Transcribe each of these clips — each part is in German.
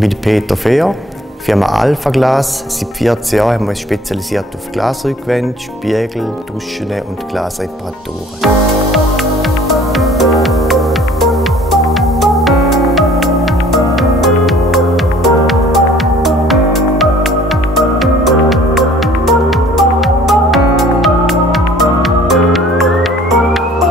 Bin Peter Fehr, Firma Alpha Glas. Seit 14 Jahren haben wir uns spezialisiert auf Glasrückwände, Spiegel, Duschen und Glasreparaturen.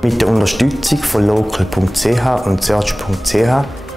Mit der Unterstützung von local.ch und search.ch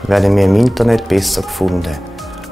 werden wir im Internet besser gefunden.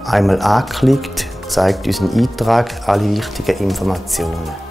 Einmal angeklickt zeigt unseren Eintrag alle wichtigen Informationen.